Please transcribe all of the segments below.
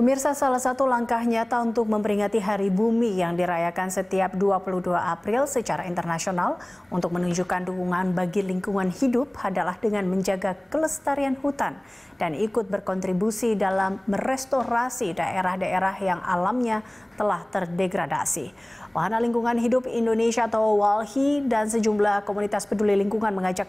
Pemirsa salah satu langkah nyata untuk memperingati Hari Bumi yang dirayakan setiap 22 April secara internasional untuk menunjukkan dukungan bagi lingkungan hidup adalah dengan menjaga kelestarian hutan dan ikut berkontribusi dalam merestorasi daerah-daerah yang alamnya telah terdegradasi. Wahana Lingkungan Hidup Indonesia atau WALHI dan sejumlah komunitas peduli lingkungan mengajak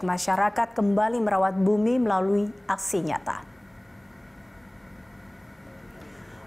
masyarakat kembali merawat bumi melalui aksi nyata.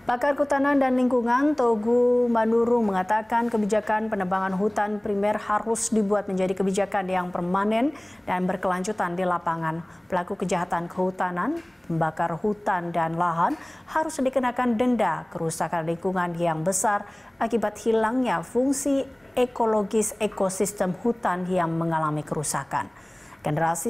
Pakar Kehutanan dan Lingkungan Togu Manurung mengatakan kebijakan penebangan hutan primer harus dibuat menjadi kebijakan yang permanen dan berkelanjutan di lapangan. Pelaku kejahatan kehutanan, pembakar hutan dan lahan harus dikenakan denda kerusakan lingkungan yang besar akibat hilangnya fungsi ekologis ekosistem hutan yang mengalami kerusakan. Generasi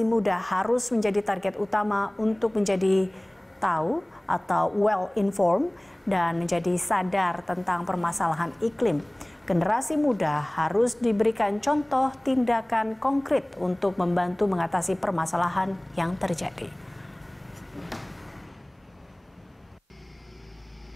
muda harus menjadi target utama untuk menjadi tahu atau well informed dan menjadi sadar tentang permasalahan iklim. Generasi muda harus diberikan contoh tindakan konkret untuk membantu mengatasi permasalahan yang terjadi.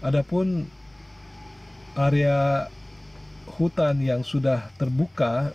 Adapun area hutan yang sudah terbuka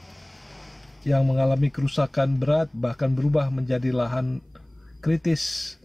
yang mengalami kerusakan berat bahkan berubah menjadi lahan kritis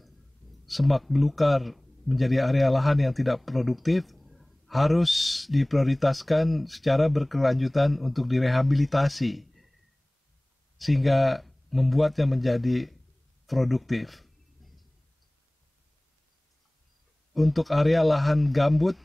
semak belukar menjadi area lahan yang tidak produktif harus diprioritaskan secara berkelanjutan untuk direhabilitasi sehingga membuatnya menjadi produktif. Untuk area lahan gambut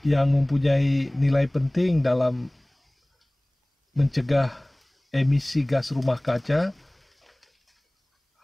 yang mempunyai nilai penting dalam mencegah emisi gas rumah kaca,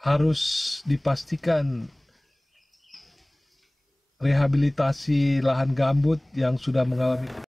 harus dipastikan rehabilitasi lahan gambut yang sudah mengalami